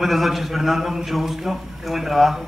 Buenas noches, Fernando, mucho gusto, qué buen trabajo.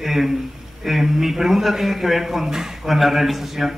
Eh, eh, mi pregunta tiene que ver con, con, la realización.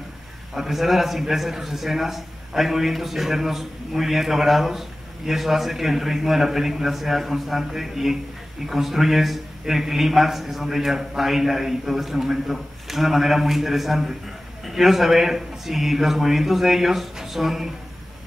A pesar de la simpleza de tus escenas, hay movimientos internos muy bien logrados y eso hace que el ritmo de la película sea constante y, y construyes el clímax, que es donde ella baila y todo este momento de una manera muy interesante. Quiero saber si los movimientos de ellos son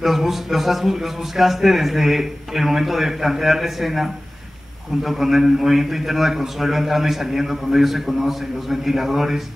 los, bus, los, has, los buscaste desde el momento de plantear la escena junto con el movimiento interno de Consuelo entrando y saliendo cuando ellos se conocen, los ventiladores,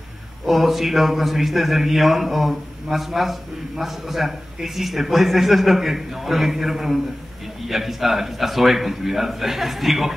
o si lo concebiste desde el guion, o más, más, más, o sea, ¿qué hiciste? Pues eso es lo que, No, lo que quiero preguntar. Y, y aquí está, aquí está Zoe, continuidad, o sea, testigo.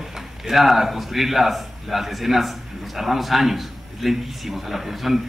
Era construir las, las escenas, nos tardamos años, es lentísimo, o sea, la producción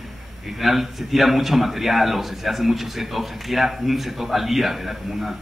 en general se tira mucho material o se, se hace muchos setups, aquí era un setup al día, era como una,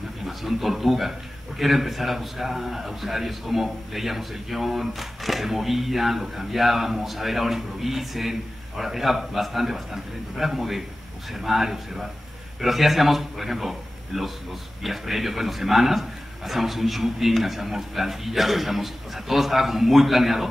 una filmación tortuga, porque era empezar a buscar, a buscar, y es como leíamos el guion, se movían, lo cambiábamos, a ver, ahora improvisen, ahora era bastante, bastante lento, pero era como de observar y observar. Pero sí hacíamos, por ejemplo, los, días previos, bueno, semanas, hacíamos un shooting, hacíamos plantillas, hacíamos, o sea, todo estaba como muy planeado.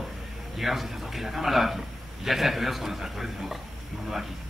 Llegamos y decíamos, ok, la cámara va aquí. Y ya que la con los actores, decíamos, no, no va aquí.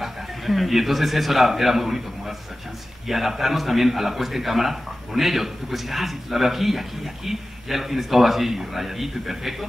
Va acá". Y entonces eso era, era muy bonito, como darse esa chance. Y adaptarnos también a la puesta en cámara con ellos. Tú puedes decir, ah, sí, la veo aquí, aquí, aquí, ya lo tienes todo así rayadito y perfecto.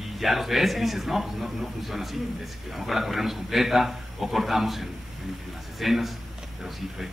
Y ya los ves y dices, no, pues no, no funciona así. Es que a lo mejor la corremos completa o cortamos en- en las escenas. Pero sí fue,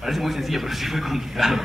parece muy sencillo, pero sí fue complicado.